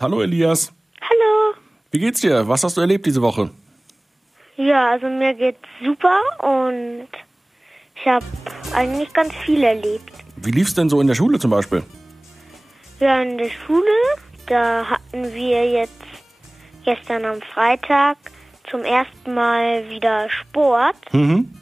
Hallo Elias. Hallo. Wie geht's dir? Was hast du erlebt diese Woche? Ja, also mir geht's super und ich habe eigentlich ganz viel erlebt. Wie lief's denn so in der Schule zum Beispiel? Ja, in der Schule, da hatten wir jetzt gestern am Freitag zum ersten Mal wieder Sport Mhm.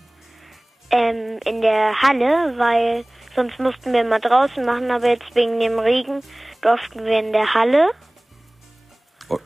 ähm, in der Halle, weil sonst mussten wir immer draußen machen, aber jetzt wegen dem Regen durften wir in der Halle.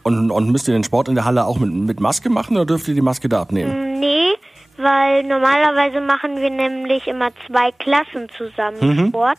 Und, und müsst ihr den Sport in der Halle auch mit, mit Maske machen oder dürft ihr die Maske da abnehmen? Nee, weil normalerweise machen wir nämlich immer zwei Klassen zusammen Sport.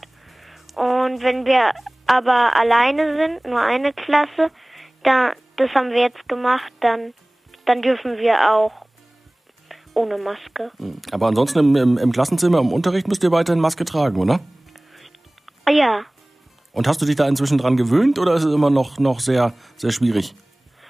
Und wenn wir aber alleine sind, nur eine Klasse, da, das haben wir jetzt gemacht, dann, dann dürfen wir auch ohne Maske. Aber ansonsten im, im, im Klassenzimmer, im Unterricht müsst ihr weiterhin Maske tragen, oder? Ja, Und hast du dich da inzwischen dran gewöhnt oder ist es immer noch, noch sehr, sehr schwierig?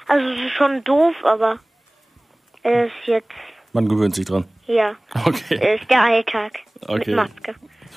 also es ist schon doof, aber es ist jetzt, Man gewöhnt sich dran. ja, Okay. es ist der Alltag Okay. mit Maske.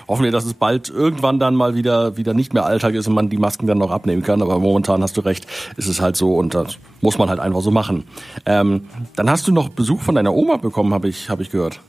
Hoffen wir, dass es bald irgendwann dann mal wieder, wieder nicht mehr Alltag ist und man die Masken dann noch abnehmen kann. Aber momentan hast du recht, ist es halt so und das muss man halt einfach so machen. Ähm, dann hast du noch Besuch von deiner Oma bekommen, habe ich, hab ich gehört.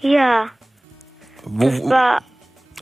Ja, Wo, das war,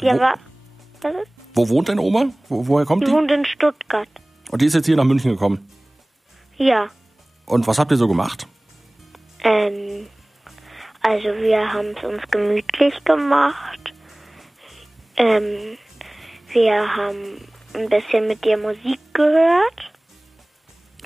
ja, wo- war, was ist? Wo wohnt deine Oma? Wo, woher kommt Die die? wohnt in Stuttgart. Und die ist jetzt hier nach München gekommen. Ja. Und was habt ihr so gemacht? Ähm, also wir haben es uns gemütlich gemacht. Ähm, wir haben ein bisschen mit dir Musik gehört.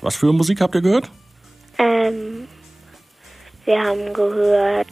Was für Musik habt ihr gehört? Ähm, wir haben gehört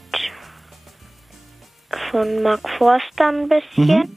von Mark Forster ein bisschen.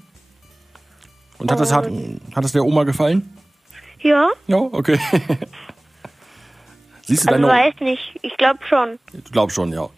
Und hat es, hat, hat es der Oma gefallen? Ja, Ja, okay. Siehst du also deine weiß nicht. Ich glaube schon. Ich glaube schon, ja.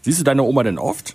Siehst du deine Oma denn oft?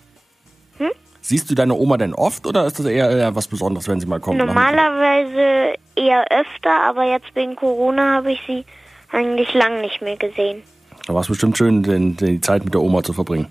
Hm? Siehst du deine Oma denn oft oder ist das eher, eher was Besonderes, wenn sie mal kommt? Normalerweise eher öfter, aber jetzt wegen Corona habe ich sie eigentlich lang nicht mehr gesehen. Da war es bestimmt schön, den, die Zeit mit der Oma zu verbringen.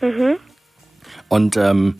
Mhm. Und ähm,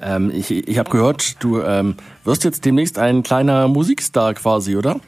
ähm, ich, ich habe gehört, du ähm, wirst jetzt demnächst ein kleiner Musikstar quasi, oder?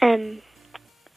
Ähm,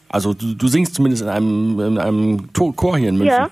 Also du, du singst zumindest in einem, in einem Chor hier in München. Ja.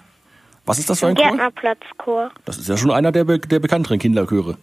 Was ist das für ein Chor? Gärtnerplatzchor. Das ist ja schon einer der, der bekannteren Kinderchöre.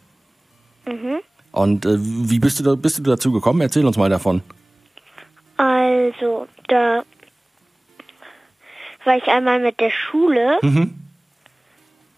Mhm. Und äh, wie bist du, da, bist du dazu gekommen? Erzähl uns mal davon. Also, da war ich einmal mit der Schule Mhm.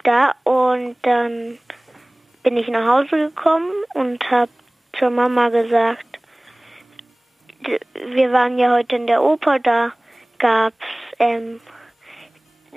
da und dann bin ich nach Hause gekommen und habe zur Mama gesagt, wir waren ja heute in der Oper, da gab's ähm,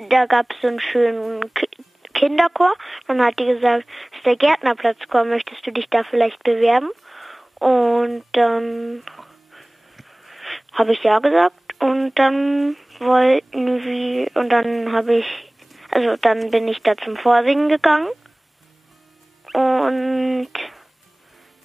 da gab's so einen schönen Ki Kinderchor. Dann hat die gesagt, das ist der Gärtnerplatzchor, möchtest du dich da vielleicht bewerben? Und dann habe ich ja gesagt und dann wollten wir und dann habe ich also dann bin ich da zum Vorsingen gegangen und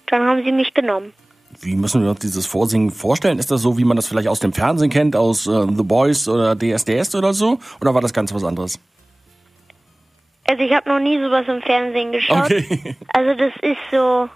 dann haben sie mich genommen. Wie müssen wir uns dieses Vorsingen vorstellen? Ist das so, wie man das vielleicht aus dem Fernsehen kennt, aus äh, The Boys oder DSDS oder so? Oder war das ganz was anderes? Also ich habe noch nie sowas im Fernsehen geschaut. Okay. Also das ist so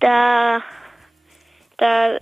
da da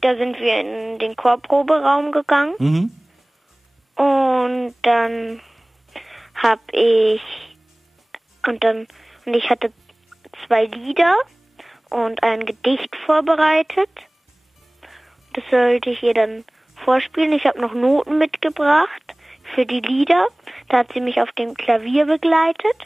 da sind wir in den Chorproberaum gegangen Mhm. und dann habe ich und dann und ich hatte zwei Lieder und ein Gedicht vorbereitet. Das sollte ich ihr dann vorspielen. Ich habe noch Noten mitgebracht für die Lieder. Da hat sie mich auf dem Klavier begleitet.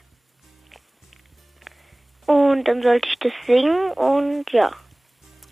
Und dann sollte ich das singen und ja.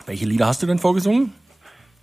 Welche Lieder hast du denn vorgesungen?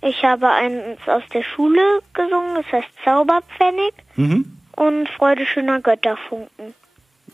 Ich habe eins aus der Schule gesungen, das heißt Zauberpfennig Mhm. und Freude schöner Götterfunken.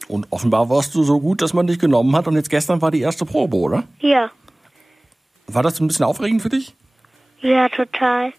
Und offenbar warst du so gut, dass man dich genommen hat und jetzt gestern war die erste Probe, oder? Ja, War das ein bisschen aufregend für dich? ja, total.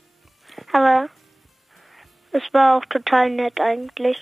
Aber es war auch total nett eigentlich.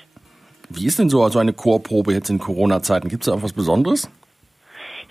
Wie ist denn so also eine Chorprobe jetzt in Corona-Zeiten? Gibt es da auch was Besonderes?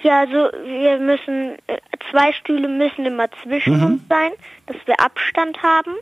Ja, also wir müssen, äh, zwei Stühle müssen immer zwischen uns sein, dass wir Abstand haben.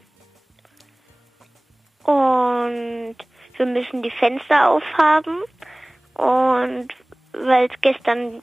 Und wir müssen die Fenster aufhaben. Und weil es gestern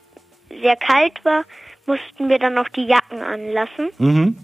sehr kalt war, mussten wir dann noch die Jacken anlassen. Mhm.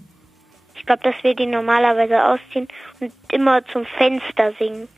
Ich glaube, dass wir die normalerweise ausziehen und immer zum Fenster singen.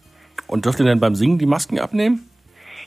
Und dürft ihr denn beim Singen die Masken abnehmen?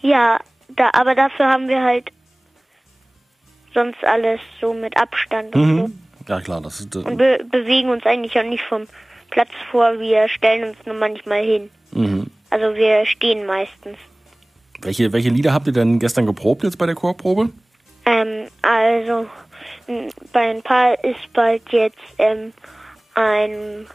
Ja, da, aber dafür haben wir halt sonst alles so mit Abstand und so. Ja klar, das ist. Und Äh, be bewegen uns eigentlich auch nicht vom Platz vor. Wir stellen uns nur manchmal hin. mhm. Also wir stehen meistens. Welche, welche Lieder habt ihr denn gestern geprobt jetzt bei der Chorprobe? Ähm, also bei ein paar ist bald jetzt ähm, ein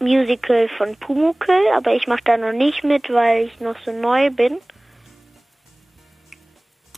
Musical von Pumukel, aber ich mache da noch nicht mit, weil ich noch so neu bin.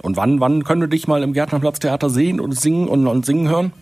Und wann, wann können wir dich mal im Gärtnerplatztheater sehen und singen und, und singen hören?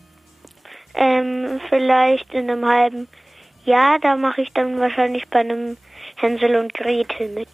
Ähm, vielleicht in einem halben Jahr, da mache ich dann wahrscheinlich bei einem Hänsel und Gretel mit.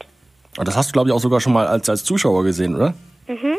Und das hast du, glaube ich, auch sogar schon mal als, als Zuschauer gesehen, oder? Mhm,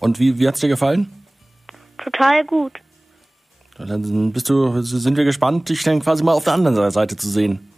Und wie, wie hat's dir gefallen? total gut. Dann bist du, sind wir gespannt, dich dann quasi mal auf der anderen Seite zu sehen.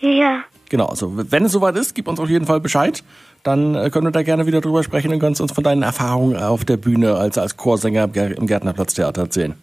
Ja, Genau, also wenn es soweit ist, gib uns auf jeden Fall Bescheid. Dann äh, können wir da gerne wieder drüber sprechen und kannst uns von deinen Erfahrungen auf der Bühne als, als Chorsänger im Gär- im Gärtnerplatztheater erzählen.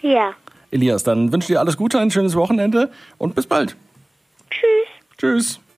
ja. Elias, dann wünsche dir alles Gute, ein schönes Wochenende und bis bald. Tschüss. Tschüss.